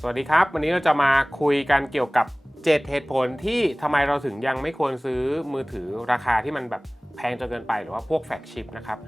สวัสดีครับ วันนี้เราจะมาคุยกันเกี่ยวกับ 7 เหตุผลที่ทำไมเราถึงยังไม่ควรซื้อมือถือราคาที่มันแบบแพงจนเกินไปหรือว่าพวกแฟกชิปนะครับ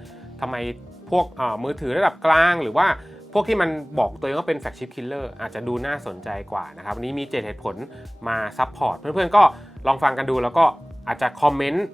ทำไมพวกมือถือระดับกลางหรือว่าพวกที่มันบอกตัวเองว่าเป็นแฟกชิปคิลเลอร์อาจจะดูน่าสนใจกว่านะครับวันนี้มี 7 เหตุผลมาซัพพอร์ตเพื่อนๆก็ลองฟังกันดูแล้วก็อาจจะคอมเมนต์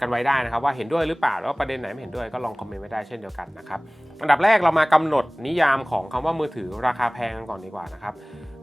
กันไว้ได้นะครับว่าเห็นด้วยหรือเปล่า แล้วประเด็นไหนไม่เห็นด้วยก็ลองคอมเมนต์ไว้ได้เช่นเดียวกันนะครับอันดับแรกเรามากำหนดนิยามของคำว่ามือถือราคาแพงกันก่อนดีกว่านะครับ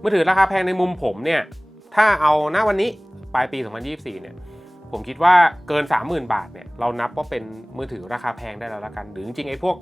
มือถือราคาแพงในมุมผมเนี่ยถ้าเอาหน้าวันนี้ปลายปี 2024 เนี่ยผมคิดว่าเกิน 30,000 บาทเนี่ยเรานับว่าเป็นมือถือราคาแพงได้แล้วละกัน หรือจริงๆไอ้พวก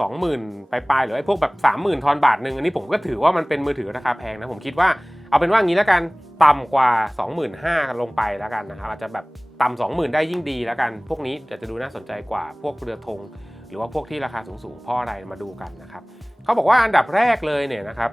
20,000 ปลายๆหรือไอ้พวกแบบ 30,000 ทอนบาทหนึ่งอันนี้ผมก็ถือว่ามันเป็นมือถือราคาแพงนะผมคิดว่า เอาเป็นว่างี้แล้วกันต่ำกว่า 25,000กันลงไปแล้วกันนะครับอาจจะแบบต่ำ20,000 ได้ยิ่งดีแล้วกัน พวกนี้จะจะดูน่าสนใจกว่าพวกเรือธงหรือว่าพวกที่ราคาสูงๆเพราะอะไรมาดูกันนะครับเขาบอกว่าอันดับแรกเลยเนี่ยนะครับ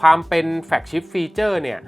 ความเป็นแฟกชิปฟีเจอร์เนี่ย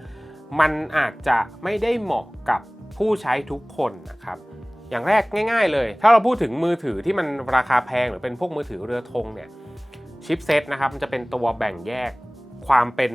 มันอาจจะไม่ได้เหมาะกับผู้ใช้ทุกคนนะครับอย่างแรกง่าย ๆ เลย ถ้าเราพูดถึงมือถือที่มันราคาแพงหรือเป็นพวกมือถือเรือธงเนี่ยชิปเซตนะครับมันจะเป็นตัวแบ่งแยกความเป็น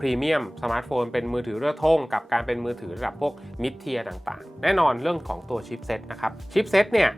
พรีเมียมสมาร์ทโฟนเป็นมือถือเรือธงกับการเป็นมือถือระดับพวกมิดเทียต่างๆ แน่นอนเรื่องของตัวชิปเซตนะครับชิปเซตเนี่ย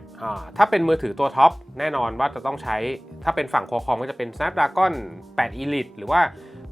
ถ้าเป็นมือถือตัวท็อปแน่นอนว่าจะต้องใช้ถ้าเป็นฝั่งคอคอมก็จะเป็น Snapdragon 8 Elite หรือว่า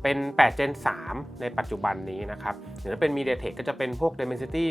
เป็น 8 Gen 3 ในปัจจุบันนี้นะครับหรือถ้าเป็น MediaTek ก็จะเป็นพวก Dimensity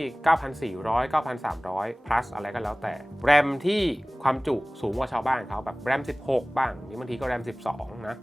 9400 9300 plus อะไรก็แล้วแต่ แรมที่ความจุสูงกว่าชาวบ้านเขาแบบแรม 16 บ้างนี่บางทีก็แรม 12 นะ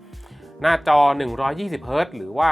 หน้าจอ 120เฮิรตซ์หรือว่า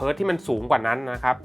เฮิรตซ์ที่มันสูงกว่านั้นนะครับ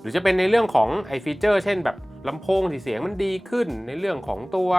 หรือจะเป็นในเรื่องของไอฟีเจอร์เช่นแบบลำโพงที่เสียงมันดีขึ้นในเรื่องของตัว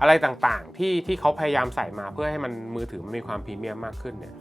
อะไรต่างๆ ที่ที่เขาพยายามใส่มาเพื่อให้มันมือถือมันมีความพรีเมียมมากขึ้นเนี่ย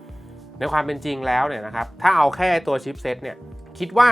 ในความเป็นจริงแล้วเนี่ยนะครับถ้าเอาแค่ตัวชิปเซตเนี่ยคิดว่า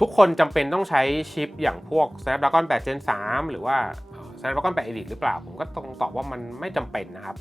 ทุกคนจำเป็นต้องใช้ชิปอย่างพวก Snapdragon 8 Gen 3 หรือว่า Snapdragon 8 Elite หรือเปล่า ผมก็ต้องตอบว่ามันไม่จำเป็นนะครับ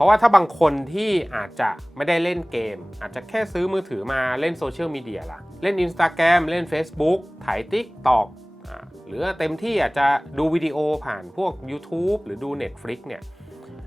ราะว่าถ้าบางคนที่อาจจะไม่ได้เล่นเกม อาจจะแค่ซื้อมือถือมาเล่นโซเชียลมีเดียล่ะ เล่น Instagram เล่น Facebook ถ่าย TikTok อ่าหรือเต็มที่อาจจะดูวิดีโอผ่านพวก YouTube หรือดู Netflix เนี่ย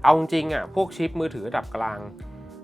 เอาจริงอะพวกชิปมือถือระดับกลาง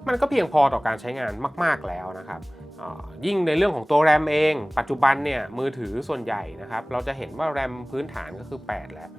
มันก็เพียงพอต่อการใช้งานมาก ๆแล้วนะครับอ่ายิ่งในเรื่องของตัวแรมเอง ปัจจุบันเนี่ยมือถือส่วนใหญ่นะครับ เราจะเห็นว่าแรมพื้นฐานก็คือ 8 แล้ว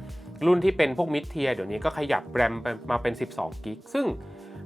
รุ่นที่เป็นพวกมิดเทียเดี๋ยวนี้ก็ขยับแรมมาเป็น 12กิกซึ่ง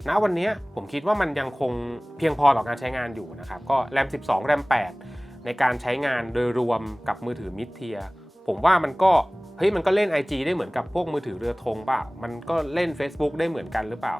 ณวันนี้ผมคิดว่ามันยังคงเพียงพอต่อการใช้งานอยู่นะครับ ก็แรม 12 แรม 8 ในการใช้งานโดยรวมกับมือถือมิดเทียผมว่ามันก็เฮ้ยมันก็เล่น IG ได้เหมือนกับพวกมือถือเรือธงเปล่า มันก็เล่น Facebook ได้เหมือนกันหรือเปล่า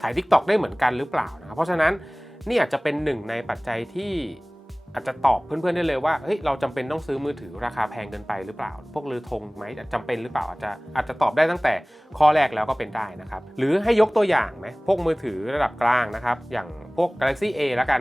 ถ่าย TikTok ได้เหมือนกันหรือเปล่านะครับเพราะฉะนั้นนี่อาจจะเป็นหนึ่งในปัจจัยที่ อาจจะตอบเพื่อนๆได้เลยว่าเฮ้ยเราจำเป็นต้องซื้อมือถือราคาแพงเกินไปหรือเปล่า พวกเรือธงไหมจำเป็นหรือเปล่าอาจจะอาจจะตอบได้ตั้งแต่ข้อแรกแล้วก็เป็นได้นะครับหรือให้ยกตัวอย่างไหมพวกมือถือระดับกลางนะครับอย่างพวก Galaxy A แล้วกัน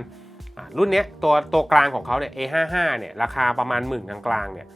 อะรุ่นเนี้ยตัวตัวกลางของเขาเนี่ย A55 เนี่ยราคาประมาณหมื่นกลางๆเนี่ย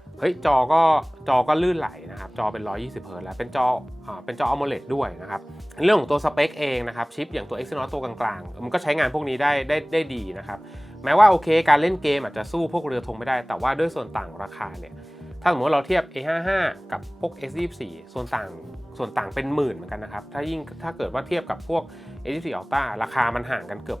เฮ้ยจอก็จอก็ลื่นไหลนะครับจอเป็น 120เฮิร์ตแล้วเป็นจออ่าเป็นจอ AMOLED ด้วยนะครับเรื่องของตัวสเปคเองนะครับชิปอย่างตัว Exynos ตัวกลางๆ มันก็ใช้งานพวกนี้ได้ได้ได้ดีนะครับ แม้ว่าโอเค การเล่นเกมอาจจะสู้พวกเรือธงไม่ได้ แต่ว่าด้วยส่วนต่างราคาเนี่ย ถ้าสมมติเราเทียบ A55 กับพวก S24 ส่วนต่างส่วนต่างเป็นหมื่นเหมือนกันนะครับ ถ้ายิ่งถ้าเกิดว่าเทียบกับพวก S24 Ultra ราคามันห่างกันเกือบ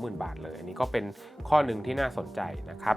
20,000 บาทเลย อันนี้ก็เป็นข้อหนึ่งที่น่าสนใจนะครับ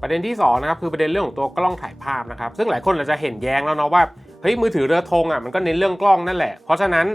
ประเด็นที่2นะครับคือประเด็นเรื่องของตัวกล้องถ่ายภาพนะครับ ซึ่งหลายคนอาจจะเห็นแย้งแล้วเนาะว่า เฮ้ยมือถือเรือธงอะมันก็เน้นเรื่องกล้องนั่นแหละ เพราะฉะนั้น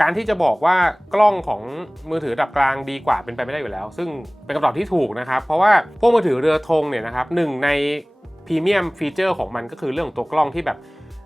การที่จะบอกว่ากล้องของมือถือระดับกลางดีกว่าเป็นไปไม่ได้อยู่แล้ว ซึ่งเป็นคำตอบที่ถูกนะครับ เพราะว่าพวกมือถือเรือธงเนี่ยนะครับหนึ่งในพรีเมียมฟีเจอร์ของมันก็คือเรื่องของตัวกล้องที่แบบ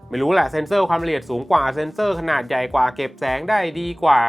ไม่รู้แหละเซนเซอร์ความละเอียดสูงกว่าเซนเซอร์ขนาดใหญ่กว่า เก็บแสงได้ดีกว่า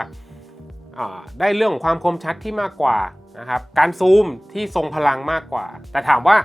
อ่าได้เรื่องของความคมชัดที่มากกว่านะครับการซูมที่ทรงพลังมากกว่า แต่ถามว่า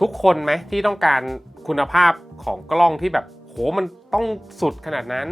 ทุกคนไหมที่ต้องการคุณภาพของกล้องที่แบบโหมันต้องสุดขนาดนั้น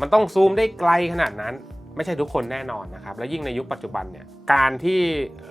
มันต้องซูมได้ไกลขนาดนั้น ไม่ใช่ทุกคนแน่นอนนะครับ และยิ่งในยุคปัจจุบันเนี่ยการที่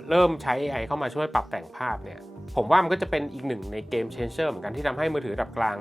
เริ่มใช้ AI เข้ามาช่วยปรับแต่งภาพเนี่ยผมว่ามันก็จะเป็นอีกหนึ่งในเกมเชนเจอร์เหมือนกันที่ทำให้มือถือระดับกลาง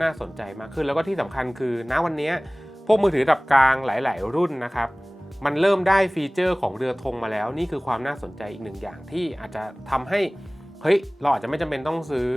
น่าสนใจมากขึ้น แล้วก็ที่สำคัญคือณวันนี้พวกมือถือระดับกลางหลาย ๆ รุ่นนะครับมันเริ่มได้ฟีเจอร์ของเรือธงมาแล้ว นี่คือความน่าสนใจอีกหนึ่งอย่างที่อาจจะทำให้เฮ้ยเราอาจจะไม่จำเป็นต้องซื้อ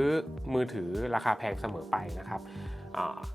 มือถือราคาแพงเสมอไปนะครับ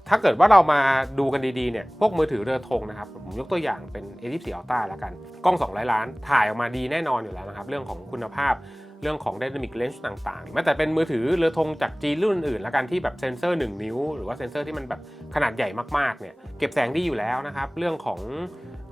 ถ้าเกิดว่าเรามาดูกันดีๆเนี่ยพวกมือถือเรือธงนะครับ ผมยกตัวอย่างเป็น A24 Ultra แล้วกัน กล้อง 200 ล้าน ถ่ายออกมาดีแน่นอนอยู่แล้วนะครับ เรื่องของคุณภาพเรื่องของ Dynamic Range ต่างๆ แม้แต่เป็นมือถือเรือธงจากจีนรุ่นอื่น แล้วกันที่แบบเซนเซอร์ 1 นิ้ว หรือว่าเซนเซอร์ที่มันแบบขนาดใหญ่มากๆเนี่ยเก็บแสงดีอยู่แล้วนะครับเรื่องของ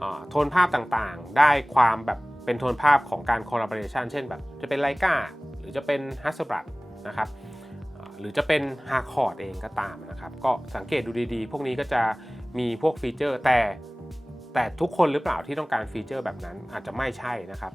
อโทนภาพต่างๆ ได้ความแบบเป็นโทนภาพของการ collaboration เช่นแบบจะเป็นไลกาหรือจะเป็น h a s s e l b l a d นะครับ หรือจะเป็น h a r c o r d เองก็ตามนะครับ ก็สังเกตดูดีๆ พวกนี้ก็จะมีพวกฟีเจอร์แต่แต่ทุกคนหรือเปล่าที่ต้องการฟีเจอร์แบบนั้นอาจจะไม่ใช่นะครับ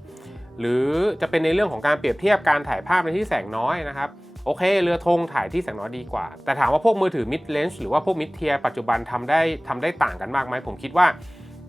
หรือจะเป็นในเรื่องของการเปรียบเทียบการถ่ายภาพในที่แสงน้อยนะครับโอเค เรือธงถ่ายที่แสงน้อยดีกว่า แต่ถามว่าพวกมือถือ mid range หรือว่าพวก mid tier ปัจจุบันทำได้ทำได้ต่างกันมากไหมผมคิดว่า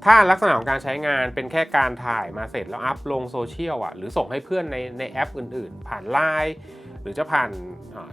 ถ้าลักษณะของการใช้งานเป็นแค่การถ่ายมาเสร็จแล้วอัพลงโซเชียลอะหรือส่งให้เพื่อนในในแอปอื่นๆ ผ่าน Line หรือจะผ่าน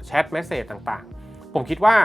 แชทเมสเซจต่างๆ ผมคิดว่า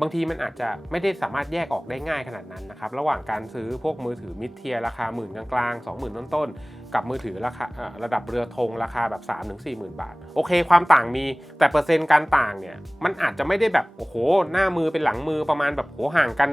บางทีมันอาจจะไม่ได้สามารถแยกออกได้ง่ายขนาดนั้นนะครับ ระหว่างการซื้อพวกมือถือมิดเทียราคาหมื่นกลางๆ 20,000 ต้นๆ กับมือถือราคาระดับเรือธงราคาแบบ 3 4 0 0 0 0 บาท โอเค ความต่างมีแต่เปอร์เซ็นต์การต่างเนี่ย มันอาจจะไม่ได้แบบโอ้โห หน้ามือเป็นหลังมือประมาณแบบโหห่างกัน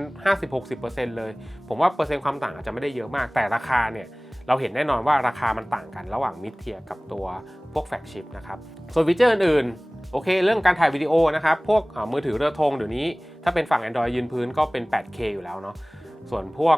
50-60%เลย ผมว่าเปอร์เซ็นต์ความต่างอาจจะไม่ได้เยอะมากแต่ราคาเนี่ยเราเห็นแน่นอนว่าราคามันต่างกันระหว่างมิดเทียกับตัวพวกแฟกชิปนะครับ ส่วนฟีเจอร์อื่นๆ โอเค เรื่องการถ่ายวิดีโอนะครับ พวกมือถือเรือธงเดี๋ยวนี้ ถ้าเป็นฝั่ง Android ยืนพื้นก็เป็น 8K อยู่แล้วเนาะ ส่วนพวก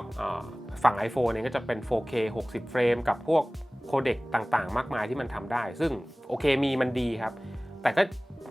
ฝั่ง iPhone เนี่ยก็จะเป็น 4K 60 เฟรมกับพวกโคเด็กต่างๆ มากมายที่มันทำได้ ซึ่งโอเคมีมันดีครับ แต่ก็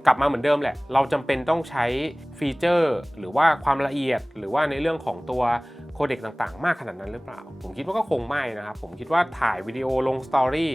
กลับมาเหมือนเดิมแหละ เราจำเป็นต้องใช้ฟีเจอร์ หรือว่าความละเอียด หรือว่าในเรื่องของตัวโคเด็กต่างๆ มากขนาดนั้นหรือเปล่า ผมคิดว่าก็คงไม่นะครับ ผมคิดว่าถ่ายวิดีโอลงสตอรี่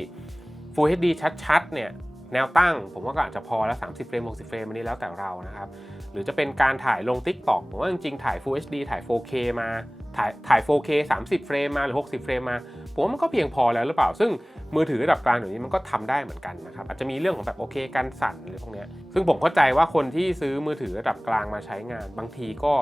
Full HD ชัดๆ เนี่ยแนวตั้งผมว่าก็อาจจะพอแล้ว 30 เฟรม 60 เฟรมอันนี้แล้วแต่เรานะครับ หรือจะเป็นการถ่ายลง TikTok ผมว่าจริงๆ ถ่าย Full HD ถ่าย 4K มา ถ่ายถ่าย 4K 30 เฟรมมาหรือ 60 เฟรมมาผมว่ามันก็เพียงพอแล้วหรือเปล่า ซึ่งมือถือระดับกลางเดี๋ยวนี้มันก็ทำได้เหมือนกันนะครับอาจจะมีเรื่องของแบบโอเคการสั่นหรือพวกเนี้ยซึ่งผมเข้าใจว่าคนที่ซื้อมือถือระดับกลางมาใช้งาน บางทีก็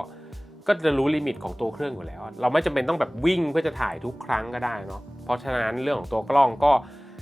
ก็จะรู้ลิมิตของตัวเครื่องอยู่แล้ว เราไม่จำเป็นต้องแบบวิ่งเพื่อจะถ่ายทุกครั้งก็ได้เนาะเพราะฉะนั้นเรื่องของตัวกล้องก็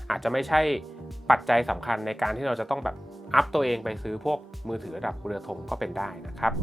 อาจจะไม่ใช่ปัจจัยสำคัญในการที่เราจะต้องแบบอัพตัวเองไปซื้อพวกมือถือระดับเรือธงก็เป็นได้นะครับ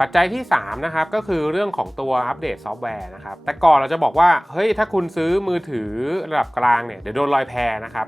ปัจจัยที่ 3 นะครับ ก็คือเรื่องของตัวอัปเดตซอฟต์แวร์นะครับ แต่ก่อนเราจะบอกว่า เฮ้ย ถ้าคุณซื้อมือถือระดับกลางเนี่ย เดี๋ยวโดนลอยแพนะครับ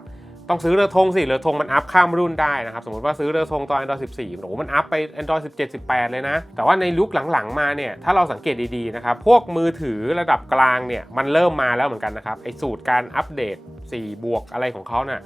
ต้องซื้อเรือธงสิ เรือธงมันอัพข้ามรุ่นได้นะครับ สมมติว่าซื้อเรือธงตอน Android 14โอ้โหมันอัพไป Android 17 18 เลยนะ แต่ว่าในยุคหลังๆ มาเนี่ย ถ้าเราสังเกตดีๆ นะครับ พวกมือถือระดับกลางเนี่ย มันเริ่มมาแล้วเหมือนกันนะครับ ไอสูตรการอัปเดต 4 บวกอะไรของเขาน่ะ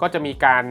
ก็จะมีการ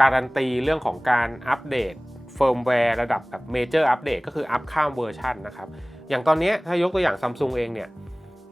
การันตีเรื่องของการอัปเดต เฟิร์มแวร์ระดับแบบเมเจอร์อัปเดตก็คืออัพข้ามเวอร์ชันนะครับ อย่างตอนนี้ถ้ายกตัวอย่างซัมซุงเองเนี่ย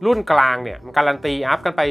รุ่นกลางเนี่ยมันการันตีอัพกันไป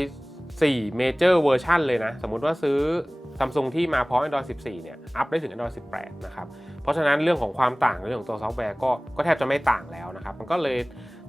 4 เมเจอร์เวอร์ชันเลยนะ สมมุติว่าซื้อซัมซุงที่มาพร้อม Android 14 เนี่ย อัพได้ถึง Android 18 นะครับ เพราะฉะนั้นเรื่องของความต่างเรื่องของตัวซอฟต์แวร์ก็ก็แทบจะไม่ต่างแล้วนะครับ มันก็เลย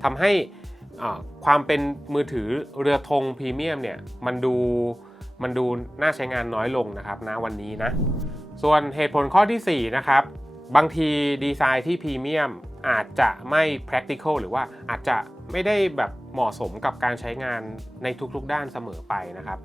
ทำให้ความเป็นมือถือเรือธงพรีเมียมเนี่ยมันดูมันดูน่าใช้งานน้อยลงนะครับณวันนี้นะ ส่วนเหตุผลข้อที่ 4 นะครับ บางทีดีไซน์ที่พรีเมียมอาจจะไม่ practical หรือว่าอาจจะไม่ได้แบบเหมาะสมกับการใช้งานในทุกๆด้านเสมอไปนะครับ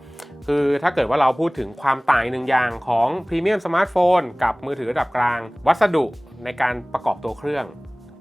คือถ้าเกิดว่าเราพูดถึงความต่างหนึ่งอย่างของพรีเมียมสมาร์ทโฟนกับมือถือระดับกลาง วัสดุในการประกอบตัวเครื่อง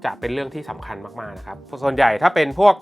จะเป็นเรื่องที่สำคัญมากๆนะครับ ส่วนใหญ่ถ้าเป็นพวก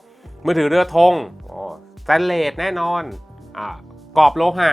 มือถือเรือธงสแตนเลสแน่นอนอากรอบโลหะ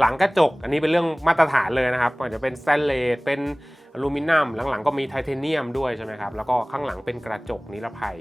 หลังกระจก อันนี้เป็นเรื่องมาตรฐานเลยนะครับอาจจะเป็นสแตนเลสเป็น อลูมิเนียมหลังๆก็มีไทเทเนียมด้วยใช่ไหมครับแล้วก็ข้างหลังเป็นกระจกนิรภัย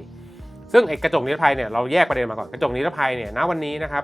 ซึ่งไอ้กระจกนิรภัยเนี่ยเราแยกประเด็นมาก่อนกระจกนิรภัยเนี่ยณวันนี้นะครับ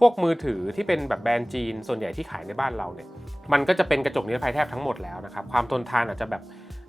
พวกมือถือที่เป็นแบบแบรนด์จีน ส่วนใหญ่ที่ขายในบ้านเราเนี่ยมันก็จะเป็นกระจกนิรภัยแทบทั้งหมดแล้วนะครับความทนทานอาจจะแบบ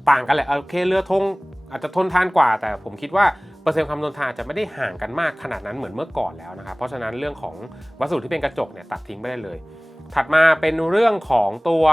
ต่างกันแหละโอเคเรือธงอาจจะทนทานกว่า แต่ผมคิดว่าเปอร์เซ็นต์ความทนทานจจะไม่ได้ห่างกันมากขนาดนั้นเหมือนเมื่อก่อนแล้วนะครับ เพราะฉะนั้นเรื่องของวัสดุที่เป็นกระจกเนี่ยตัดทิ้งไม่ได้เลย ถัดมาเป็นเรื่องของตัว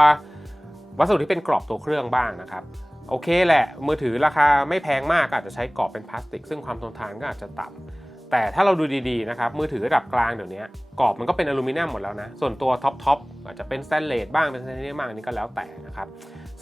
วัสดุที่เป็นกรอบตัวเครื่องบ้างนะครับโอเคแหละมือถือราคาไม่แพงมากก็อาจจะใช้กรอบเป็นพลาสติก ซึ่งความทนทานก็อาจจะต่ำแต่ถ้าเราดูดีๆนะครับมือถือระดับกลางเดี๋ยวนี้กรอบมันก็เป็นอลูมิเนียมหมดแล้วนะส่วนตัวท็อปทอปอาจจะเป็นสแตนเลสบ้างเป็นไทเทเนียมบ้างอันนี้ก็แล้วแต่นะครับ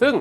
ซึ่ง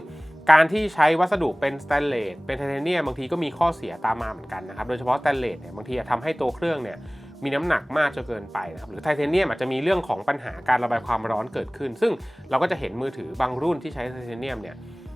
การที่ใช้วัสดุเป็นสแตนเลสเป็นไทเทเนียมบางทีก็มีข้อเสียตามมาเหมือนกันนะครับโดยเฉพาะสแตนเลสเนี่ยบางทีทำให้ตัวเครื่องเนี่ย มีน้ำหนักมากจนเกินไปนะครับหรือไทเทเนียมอาจจะมีเรื่องของปัญหาการระบายความร้อนเกิดขึ้น ซึ่งเราก็จะเห็นมือถือบางรุ่นที่ใช้ไทเทเนียมเนี่ย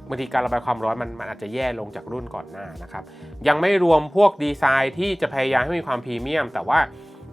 บางทีการระบายความร้อนมันมันอาจจะแย่ลงจากรุ่นก่อนหน้านะครับยังไม่รวมพวกดีไซน์ที่จะพยายามให้มีความพรีเมียม แต่ว่า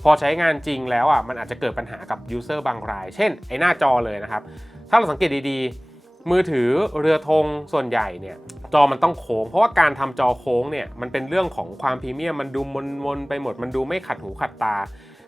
พอใช้งานจริงแล้วอะมันอาจจะเกิดปัญหากับยูเซอร์บางราย เช่นไอหน้าจอเลยนะครับถ้าเราสังเกตดีๆ มือถือเรือธงส่วนใหญ่เนี่ยจอมันต้องโค้ง เพราะว่าการทำจอโค้งเนี่ยมันเป็นเรื่องของความพรีเมียมมันดูมนๆไปหมดมันดูไม่ขัดหูขัดตา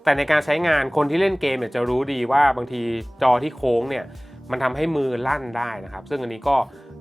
แต่ในการใช้งานคนที่เล่นเกมเนี่ยจะรู้ดีว่าบางทีจอที่โค้งเนี่ยมันทำให้มือลั่นได้นะครับ ซึ่งอันนี้ก็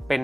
เป็น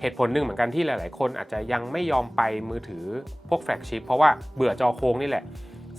เหตุผลหนึ่งเหมือนกันที่หลาย ๆ คนอาจจะยังไม่ยอมไปมือถือพวกแฟลกชิพเพราะว่าเบื่อจอโค้งนี่แหละ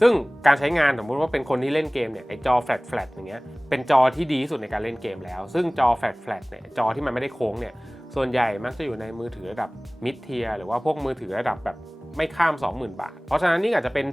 ซึ่งการใช้งานสมมติว่าเป็นคนที่เล่นเกมเนี่ยไอจอแฟลตแฟลตอย่างเงี้ยเป็นจอที่ดีที่สุดในการเล่นเกมแล้ว ซึ่งจอแฟลตแฟลตเนี่ยจอที่มันไม่ได้โค้งเนี่ยส่วนใหญ่มักจะอยู่ในมือถือระดับมิดเทียหรือว่าพวกมือถือระดับแบบไม่ข้าม 20,000 บาท เพราะฉะนั้นนี่อาจจะเป็น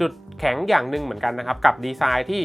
จุดแข็งอย่างหนึ่งเหมือนกันนะครับกับดีไซน์ที่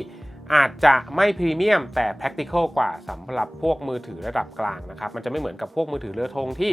อาจจะไม่พรีเมียมแต่ practical กว่าสำหรับพวกมือถือระดับกลางนะครับมันจะไม่เหมือนกับพวกมือถือเรือธงที่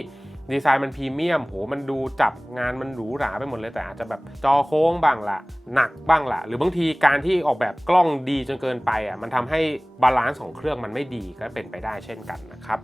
ดีไซน์มันพรีเมียมโหมันดูจับงานมันหรูหราไปหมดเลยแต่อาจจะแบบจอโค้งบ้างละหนักบ้างละหรือบางทีการที่ออกแบบกล้องดีจนเกินไปอะมันทำให้บาลานซ์ของเครื่องมันไม่ดีก็เป็นไปได้เช่นกันนะครับ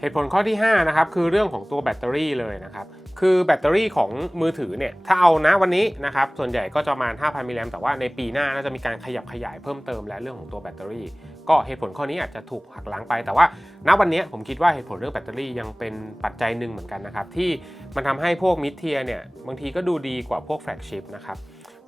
เหตุผลข้อที่5นะครับคือเรื่องของตัวแบตเตอรี่เลยนะครับคือแบตเตอรี่ของมือถือเนี่ยถ้าเอานะวันนี้นะครับส่วนใหญ่ก็จะประมาณ 5,000มิลลิแอมแต่ว่าในปีหน้าน่าจะมีการขยับขยายเพิ่มเติมและเรื่องของตัวแบตเตอรี่ ก็เหตุผลข้อนี้อาจจะถูกหักล้างไป แต่ว่าณวันนี้ผมคิดว่าเหตุผลเรื่องแบตเตอรี่ยังเป็นปัจจัยหนึ่งเหมือนกันนะครับ ที่มันทำให้พวกมิดเทียเนี่ยบางทีก็ดูดีกว่าพวกแฟลกชิพนะครับ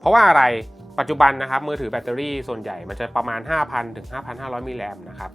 เพราะว่าอะไรปัจจุบันนะครับมือถือแบตเตอรี่ส่วนใหญ่มันจะประมาณ 5,000 ถึง 5,500 มิลลิแอมนะครับ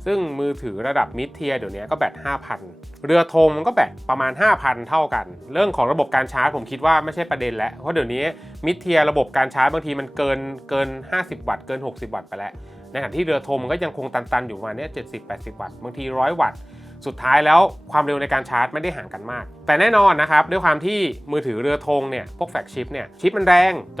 ซึ่งมือถือระดับมิดเทียเดี๋ยวนี้ก็แบต 5,000 เรือธงมันก็แบตประมาณ 5,000 เท่ากัน เรื่องของระบบการชาร์จผมคิดว่าไม่ใช่ประเด็นแล้ว เพราะเดี๋ยวนี้มิดเทียระบบการชาร์จบางทีมันเกินเกิน 50 วัตต์เกิน 60 วัตต์ไปแล้ว ในขณะที่เรือธงมันก็ยังคงตันๆอยู่มาเนี้ย70-80วัตต์บางที100วัตต์สุดท้ายแล้วความเร็วในการชาร์จไม่ได้ห่างกันมาก แต่แน่นอนนะครับ ด้วยความที่มือถือเรือธงเนี่ย พวกแฟลกชิพเนี่ย ชิปมันแรง จ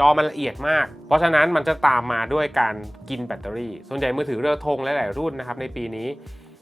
อมันละเอียดมาก เพราะฉะนั้นมันจะตามมาด้วยการกินแบตเตอรี่ ส่วนใหญ่มือถือเรือธงหลาย ๆ รุ่นนะครับในปีนี้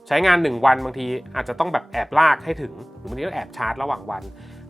ใช้งาน 1 วันบางทีอาจจะต้องแบบแอบลากให้ถึงหรือบางทีต้องแอบชาร์จระหว่างวัน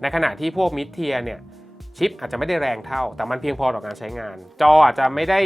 ในขณะที่พวกมิดเทียเนี่ย ชิปอาจจะไม่ได้แรงเท่า แต่มันเพียงพอต่อการใช้งาน จออาจจะไม่ได้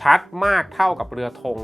ชัดมากเท่ากับเรือธง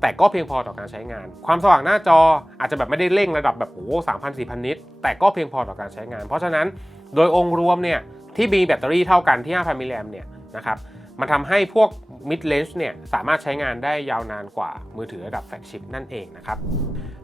แต่ก็เพียงพอต่อการใช้งาน ความสว่างหน้าจออาจจะแบบไม่ได้เร่งระดับแบบโอ้สามพันสี่พันนิตแต่ก็เพียงพอต่อการใช้งาน เพราะฉะนั้นโดยองค์รวมเนี่ยที่มีแบตเตอรี่เท่ากันที่ 5,000 มิลลิแอมเนี่ยนะครับมันทำให้พวก mid range เนี่ยสามารถใช้งานได้ยาวนานกว่ามือถือระดับแฟลกชิพนั่นเองนะครับ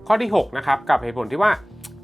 ข้อที่ 6 นะครับ กับเหตุผลที่ว่า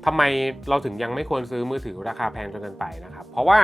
ทำไมเราถึงยังไม่ควรซื้อมือถือราคาแพงจนเกินไปนะครับ เพราะว่า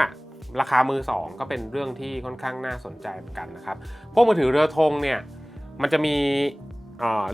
ราคามือ 2 ก็เป็นเรื่องที่ค่อนข้างน่าสนใจเหมือนกันนะครับ พวกมือถือเรือธงเนี่ยมันจะมี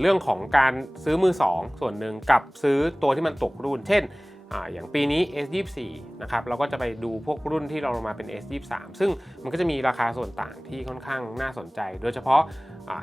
เรื่องของการซื้อมือ 2 ส่วนหนึ่งกับซื้อตัวที่มันตกรุ่น เช่นออย่างปีนี้ S24 นะครับเราก็จะไปดูพวกรุ่นที่เราลงมาเป็น S23 ซึ่งมันก็จะมีราคาส่วนต่างที่ค่อนข้างน่าสนใจ โดยเฉพาะ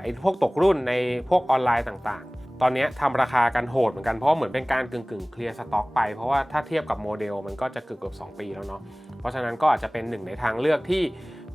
ไอ้พวกตกรุ่นในพวกออนไลน์ต่าง ตอนนี้ทำราคากันโหดเหมือนกันเพราะเหมือนเป็นการกึ่งกึ่งเคลียร์สต็อกไปเพราะว่าถ้าเทียบกับโมเดลมันก็จะเกือบเกือบ2ปีแล้วเนาะเพราะฉะนั้นก็อาจจะเป็นหนึ่งในทางเลือกที่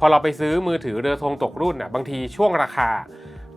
พอเราไปซื้อมือถือเรือธงตกรุ่นอะบางทีช่วงราคา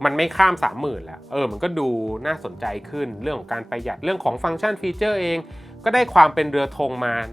มันไม่ข้าม 30,000แล้ว เออ มันก็ดูน่าสนใจขึ้นเรื่องของการประหยัดเรื่องของฟังก์ชันฟีเจอร์เอง ก็ได้ความเป็นเรือธงมาณ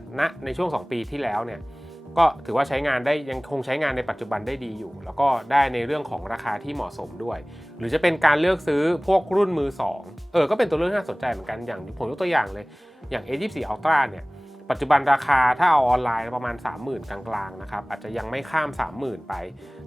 ในช่วง 2 ปีที่แล้วเนี่ย ก็ถือว่าใช้งานได้ยังคงใช้งานในปัจจุบันได้ดีอยู่ แล้วก็ได้ในเรื่องของราคาที่เหมาะสมด้วย หรือจะเป็นการเลือกซื้อพวกรุ่นมือ 2 เออ ก็เป็นตัวเลือกที่น่าสนใจเหมือนกันอย่างผมยกตัวอย่างเลย อย่าง A24 Ultra เนี่ยปัจจุบันราคาถ้าเอาออนไลน์ประมาณ 30,000 กลางๆนะครับอาจจะยังไม่ข้าม 30,000 ไป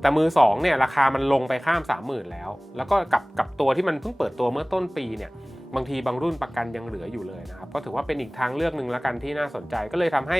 แต่มือ2เนี่ยราคามันลงไปข้าม 30,000 แล้ว แล้วก็กับกับตัวที่มันเพิ่งเปิดตัวเมื่อต้นปีเนี่ย บางทีบางรุ่นประกันยังเหลืออยู่เลยนะครับ ก็ถือว่าเป็นอีกทางเลือกหนึ่งละกันที่น่าสนใจก็เลยทำให้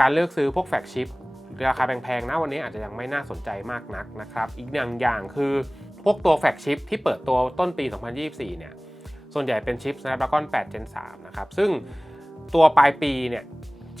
การเลือกซื้อพวกแฟกชิปราคาแพงๆนะวันนี้อาจจะยังไม่น่าสนใจมากนักนะครับ อีกอย่างอย่างคือพวกตัวแฟกชิปที่เปิดตัวต้นปี 2024 เนี่ย ส่วนใหญ่เป็นชิป Snapdragon 8 Gen 3 นะครับ ซึ่งตัวปลายปีเนี่ย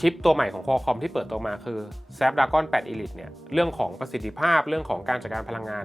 ชิปตัวใหม่ของ Qualcomm ที่เปิดตัวมาคือ Snapdragon 8 Elite เนี่ยเรื่องของประสิทธิภาพเรื่องของการจัดการพลังงาน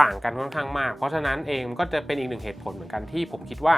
ต่างกันค่อนข้างมาก เพราะฉะนั้นเองก็จะเป็นอีกหนึ่งเหตุผลเหมือนกันที่ผมคิดว่า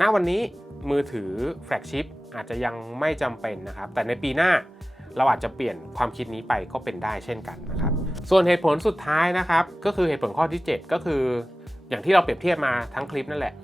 ณวันนี้มือถือแฟลกชิปอาจจะยังไม่จำเป็นนะครับ แต่ในปีหน้าเราอาจจะเปลี่ยนความคิดนี้ไปก็เป็นได้เช่นกันนะครับ ส่วนเหตุผลสุดท้ายนะครับ ก็คือเหตุผลข้อที่ 7 ก็คือ อย่างที่เราเปรียบเทียบมาทั้งคลิปนั่นแหละ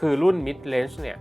คือรุ่น mid range เนี่ย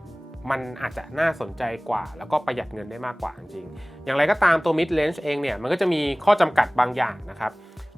มันอาจจะน่าสนใจกว่า แล้วก็ประหยัดเงินได้มากกว่าจริงๆอย่างไรก็ตามตัว mid range เองเนี่ยมันก็จะมีข้อจำกัดบางอย่างนะครับ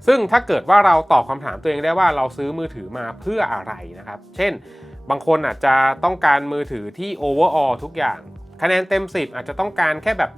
ซึ่งถ้าเกิดว่าเราตอบคำถามตัวเองได้ว่าเราซื้อมือถือมาเพื่ออะไรนะครับ เช่น บางคนอาจจะต้องการมือถือที่ overall ทุกอย่าง คะแนนเต็ม 10 อาจจะต้องการแค่แบบ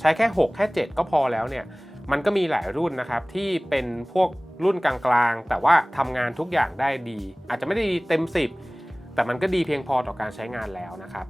ใช้แค่ 6 แค่ 7 ก็พอแล้วเนี่ย มันก็มีหลายรุ่นนะครับ ที่เป็นพวกรุ่นกลางๆ แต่ว่าทำงานทุกอย่างได้ดี อาจจะไม่ได้ดีเต็ม 10 แต่มันก็ดีเพียงพอต่อการใช้งานแล้วนะครับ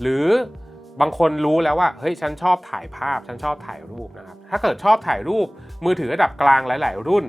หรือบางคนรู้แล้วว่าเฮ้ยฉันชอบถ่ายภาพ ฉันชอบถ่ายรูปนะครับ ถ้าเกิดชอบถ่ายรูปมือถือระดับกลางหลาย ๆ รุ่น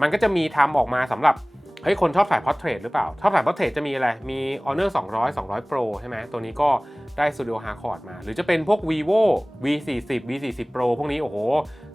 มันก็จะมีทำออกมาสำหรับ เฮ้ยคนชอบถ่ายพอร์เทรตหรือเปล่า ชอบถ่ายพอร์เทรตจะมีอะไร มี Honor 200 200 Pro ใช่ไหมตัวนี้ก็ได้ Studio Hardcore มา หรือจะเป็นพวก vivo V40 V40 Pro พวกนี้โอ้โห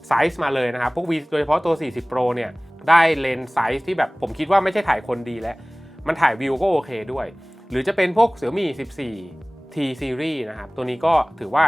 ไซส์มาเลยนะครับ พวก V โดยเฉพาะตัว 40 Pro เนี่ย ได้เลนส์ไซส์ที่แบบผมคิดว่าไม่ใช่ถ่ายคนดีแล้ว มันถ่ายวิวก็โอเคด้วย หรือจะเป็นพวกเสือมี่14 T series นะครับตัวนี้ก็ถือว่า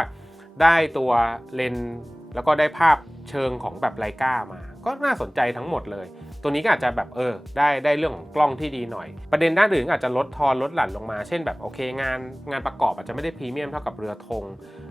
ได้ตัวเลนส์แล้วก็ได้ภาพเชิงของแบบไลกามา ก็น่าสนใจทั้งหมดเลย ตัวนี้ก็อาจจะแบบเออได้ได้เรื่องของกล้องที่ดีหน่อย ประเด็นด้านอื่นก็อาจจะลดทอนลดหลั่นลงมา เช่นแบบโอเคงานงานประกอบอาจจะไม่ได้พรีเมียมเท่ากับเรือธง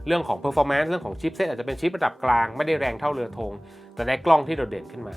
เรื่องของ performance เรื่องของชิปเซตอาจจะเป็นชิประดับกลางไม่ได้แรงเท่าเรือธงแต่ได้กล้องที่โดดเด่นขึ้นมา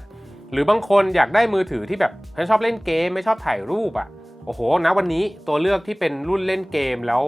หรือบางคนอยากได้มือถือที่แบบฉันชอบเล่นเกมไม่ชอบถ่ายรูปอะ่ะโอ้โหนะวันนี้ตัวเลือกที่เป็นรุ่นเล่นเกมแล้ว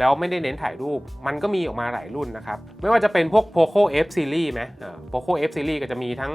แล้วไม่ได้เน้นถ่ายรูป มันก็มีออกมาหลายรุ่นนะครับ ไม่ว่าจะเป็นพวก Poco F Series ไหมอ่า Poco F Series ก็จะมีทั้ง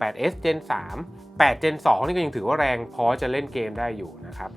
8s Gen 3 8 Gen 2 นี่ก็ยังถือว่าแรงพอจะเล่นเกมได้อยู่นะครับ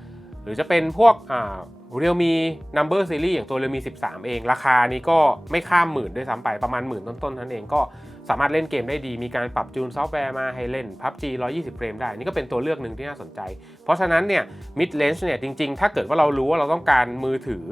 หรือจะเป็นพวกอ่า Realme Number Series อย่างตัว Realme 13 เอง ราคานี้ก็ไม่ข้ามหมื่นด้วยซ้ำไปประมาณหมื่นต้นๆนั้นเองก็ สามารถเล่นเกมได้ดี มีการปรับจูนซอฟต์แวร์มาให้เล่น PUBG 120 เฟรมได้ นี่ก็เป็นตัวเลือกหนึ่งที่น่าสนใจ เพราะฉะนั้นเนี่ย mid range เนี่ยจริง ๆ ถ้าเกิดว่าเรารู้ว่าเราต้องการมือถือ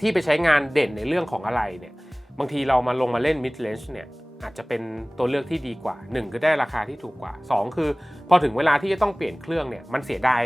ที่ไปใช้งานเด่นในเรื่องของอะไรเนี่ย บางทีเรามาลงมาเล่น mid range เนี่ยอาจจะเป็นตัวเลือกที่ดีกว่า 1 คือได้ราคาที่ถูกกว่า 2 คือ พอถึงเวลาที่จะต้องเปลี่ยนเครื่องเนี่ยมันเสียดาย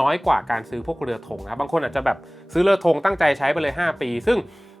น้อยกว่าการซื้อพวกเรือธงนะครับบางคนอาจจะแบบซื้อเรือธงตั้งใจใช้ไปเลย 5 ปี ซึ่ง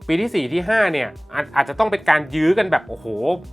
ปีที่ 4 ที่ 5 เนี่ยอาจอาจจะต้องเป็นการยื้อกันแบบ โอ้โห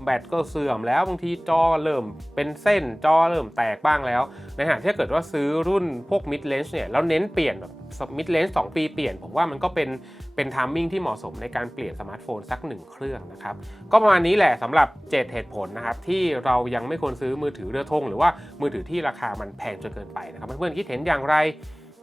แบตก็เสื่อมแล้ว บางทีจอเริ่มเป็นเส้นจอเริ่มแตกบ้างแล้วในขณะที่ถ้าเกิดว่าซื้อรุ่นพวก mid range เนี่ย แล้วเน้นเปลี่ยนแบบ mid range 2 ปีเปลี่ยน ผมว่ามันก็เป็นเป็นทามมิ่งที่เหมาะสมในการเปลี่ยนสมาร์ทโฟนสักหนึ่งเครื่องนะครับ ก็ประมาณนี้แหละสำหรับ 7 เหตุผลนะครับ ที่เรายังไม่ควรซื้อมือถือเรือธงหรือว่ามือถือที่ราคามันแพงจนเกินไปนะครับเพื่อนๆคิดเห็นอย่างไร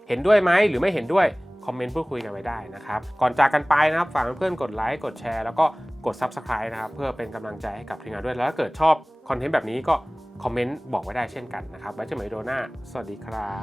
เห็นด้วยไหมหรือไม่เห็นด้วย คอมเมนต์พูดคุยกันไว้ได้นะครับ ก่อนจากกันไปนะครับฝากเพื่อนๆกดไลค์กดแชร์แล้วก็กด Subscribe นะครับเพื่อเป็นกำลังใจให้กับทีมงานด้วย แล้วถ้าเกิดชอบคอนเทนต์แบบนี้ก็คอมเมนต์บอกไว้ได้เช่นกันนะครับไว้เจอกันใหม่โดหน้าสวัสดีครั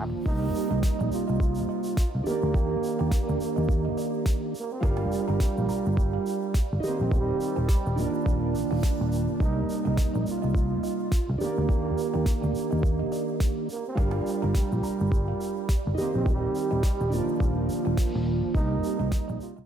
บ